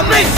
amazing.